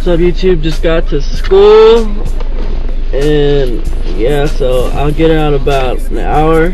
What's up YouTube? Just got to school and yeah, so I'll get out about an hour.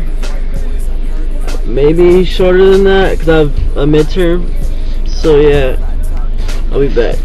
Maybe shorter than that because I have a midterm. So yeah, I'll be back.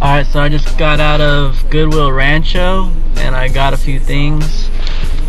Alright, so I just got out of Goodwill Rancho and I got a few things.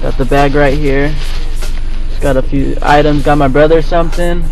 Got the bag right here. Got a few items, got my brother something.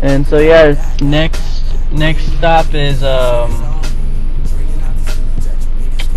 And so yeah, next next stop is um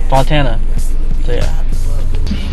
Fontana. So yeah.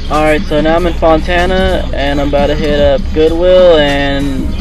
Alright, so now I'm in Fontana and I'm about to hit up Goodwill and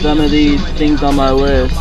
some of these things on my list.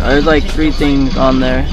Uh, There's like three things on there.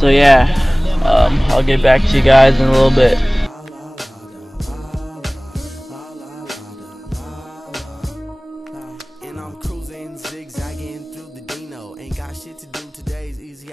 So yeah, um, I'll get back to you guys in a little bit.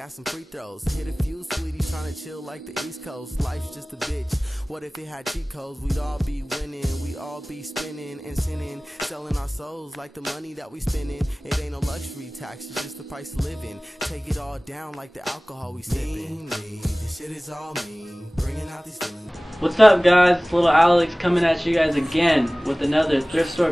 Got some free throws. Hit a few sweeties, trying to chill like the East Coast. Life's just a bitch. What if it had cheat codes? We'd all be winning, we all be spinning and sinning, selling our souls like the money that we spending. It ain't no luxury tax, it's just the price of living. Take it all down like the alcohol we sipping. Me, this shit is all me, bringing out these feelings. What's up guys? It's Little Alex coming at you guys again with another thrift store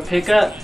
pickup.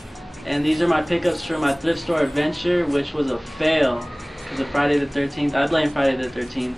And these are my pickups for my thrift store adventure, which was a fail because of Friday the 13th. I blame Friday the 13th.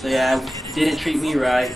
So yeah, didn't treat me right.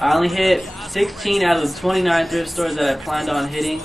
I only hit 16 out of the 29 thrift stores that I planned on hitting.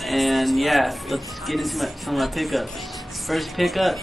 And yeah, let's get into my, some of my pickups. First pickup,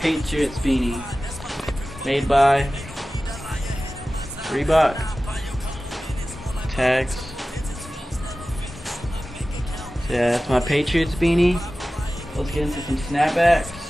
Patriots beanie. Made by Reebok. Tags. So yeah, that's my Patriots beanie. Let's get into some snapbacks.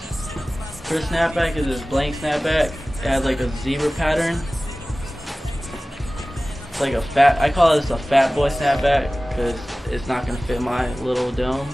First snapback is this blank snapback. It has like a zebra pattern. It's like a fat, I call this a fat boy snapback because it's not going to fit my little dome.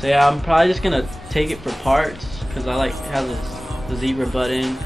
So yeah, I'm probably just going to take it for parts because I like, it has a, the zebra button,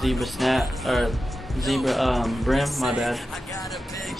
zebra snap, or zebra um, brim, my bad.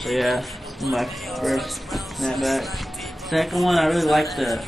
So yeah, my first snapback. Second one, I really like the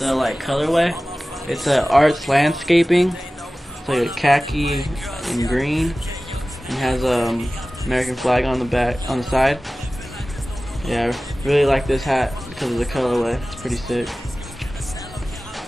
the like colorway. It's a arts landscaping. It's like a khaki and green, and has um American flag on the back on the side. Yeah, I really like this hat because of the colorway. It's pretty sick.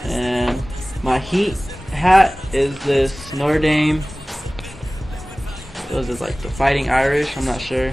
And my Heat hat is this Notre Dame. Those is like the Fighting Irish. I'm not sure.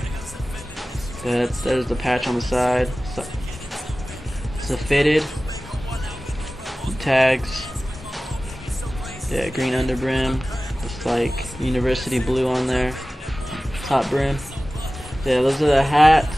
But there's the patch on the side. So, it's a fitted tags. Yeah, green underbrim. It's like university blue on there. Top brim. Yeah, those are the hats.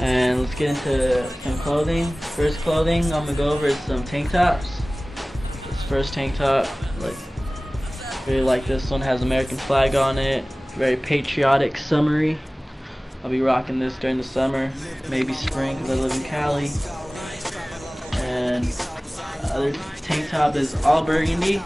And let's get into some clothing. First clothing I'm gonna go over is some tank tops. This first tank top, like really like this one. Has American flag on it. Very patriotic, summery. I'll be rocking this during the summer, maybe spring, because I live in Cali. And other tank top is all burgundy,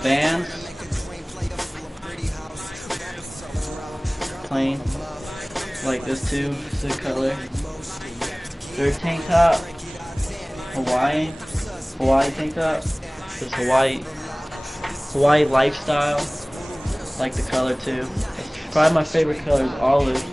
Vans, plain, like this too, sick color. Third tank top, Hawaii, Hawaii tank top, this Hawaii, Hawaii lifestyle, like the color too. Probably my favorite color is olive.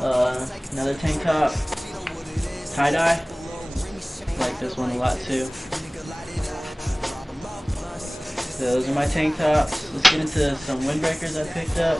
Uh, another tank top, tie dye. Like this one a lot too. So those are my tank tops. Let's get into some windbreakers I picked up.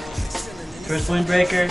First windbreaker,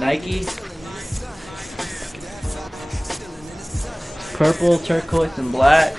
Nike. Purple, turquoise, and black.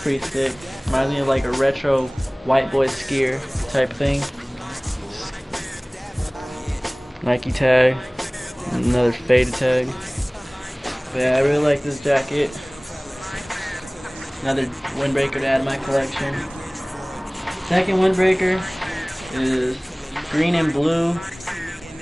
Pretty sick. Reminds me of like a retro white boy skier type thing. Nike tag. Another faded tag. But yeah, I really like this jacket. Another windbreaker to add to my collection. Second windbreaker is green and blue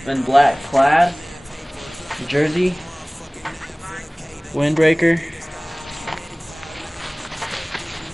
and black plaid jersey windbreaker.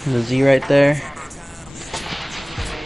The Z right there.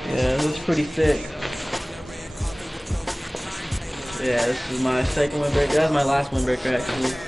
Yeah, it looks pretty thick. Yeah, this is my second windbreaker. That's my last windbreaker actually.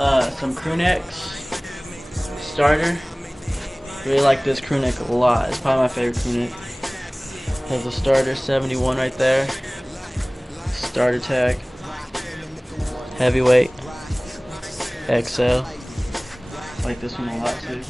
Uh, some crew necks. Starter. Really like this crew neck a lot. It's probably my favorite crew neck. Has a starter 71 right there. Starter tag. Heavyweight. XL. Like this one a lot too.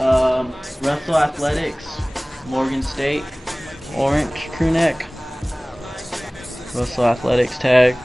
Um, Russell Athletics. Morgan State. Orange crew neck. Russell Athletics tag.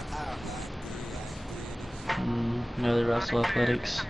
Another Russell Athletics.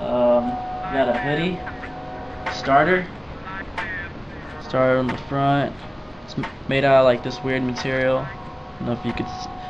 Um, got a hoodie. Starter. Starter on the front. It's made out of like this weird material. I don't know if you could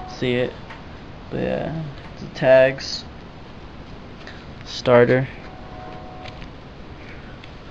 see it. But yeah, the tags. Starter.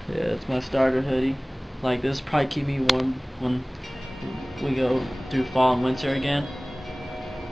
Yeah, it's my starter hoodie. Like this probably keep me warm when we go through fall and winter again.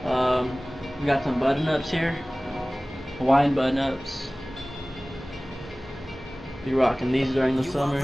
Um, we got some button ups here. Hawaiian button ups. Be rocking these during the summer.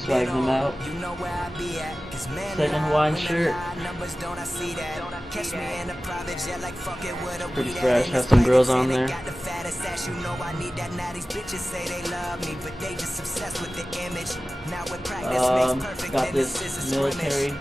Swag them out. Second Hawaiian shirt. Pretty fresh. Has some girls on there. Um, got this military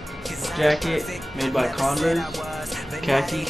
jacket made by Converse. Khaki.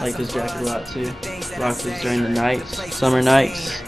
Like this jacket a lot too. Rock this during the nights, summer nights.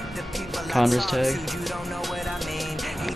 Converse tag.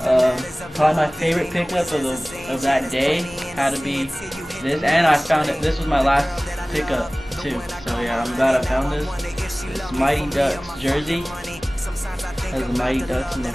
Um, probably my favorite pickup of the of that day had to be this, and I found it. This was my last pickup too. So yeah, I'm glad I found this. It's Mighty Ducks jersey. Has the Mighty Ducks in the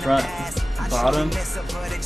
front, bottom.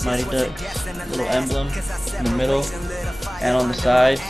Mighty Ducks little emblem in the middle, and on the sides.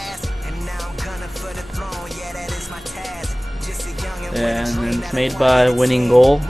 And it's made by Winning Goal.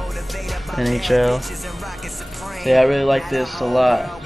NHL. Yeah, I really like this a lot.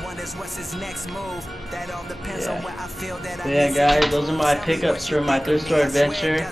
Yeah. yeah, guys, those are my pickups for my thrift store adventure.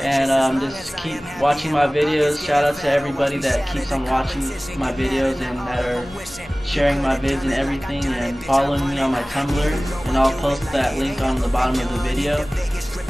And um, just keep watching my videos. Shout out to everybody that keeps on watching my videos and that are sharing my vids and everything and following me on my Tumblr. And I'll post that link on the bottom of the video.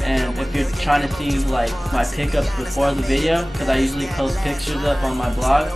And if you're trying to see like my pickups before the video, because I usually post pictures up on my blog,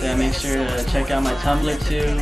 so make sure to check out my Tumblr too.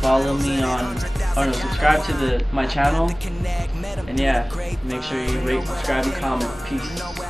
Follow me on, or no, subscribe to the my channel. And yeah, make sure you rate, subscribe, and comment. Peace.